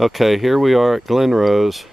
Okay, here we are at Glen Rose,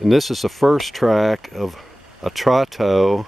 and this is the first track of a trotto,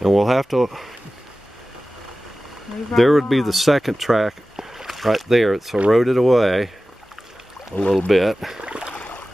and we'll have to, right there would be the second track right there. It's eroded away a little bit.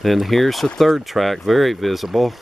Then here's the third track, very visible.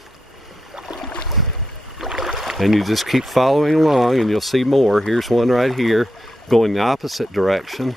And you just keep following along and you'll see more. Here's one right here going the opposite direction.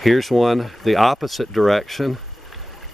Here's one the opposite direction.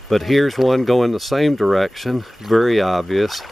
But here's one going the same direction, very obvious.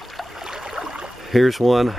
Here's one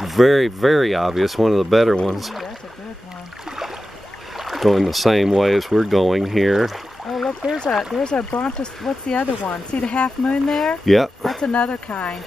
very, very obvious, one of the better ones, that's a good one. going the same way as we're going here. Oh, look, there's a there's a brontos. What's the other one? See the half moon there? Yep, That's another kind.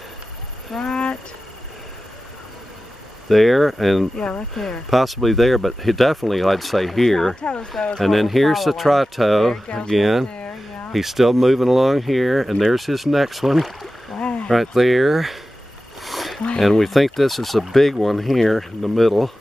Right. There and Yeah, right there. possibly there, but he- definitely I'd say here. Tritos, though, is And then here's the following. Trotto There he goes again. There, yeah. He's still moving along here, and there's his next one wow. right there. wow. And we think this is a big one here in the middle.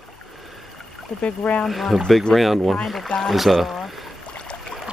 the big round one. The big round one kind of is a-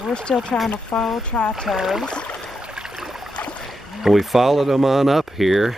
We're still trying to follow Tritos. And we followed him on up here,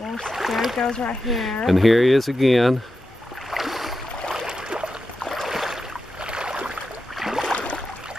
There's, there he goes right here. and here he is again.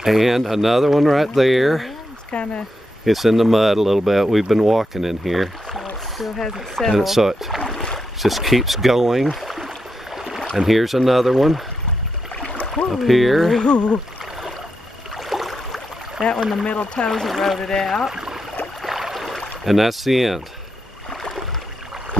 And another one right there. It's kind of It's in the mud a little bit. We've been walking in here. so it still hasn't And settled. it, so it just keeps going. And here's another one up here. That one, the middle toes eroded out. And that's the end.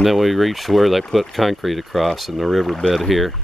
And then we reached where they put concrete across in the riverbed here.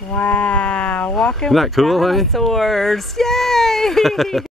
Wow, walking Isn't that with cool, eh? dinosaurs. Yay!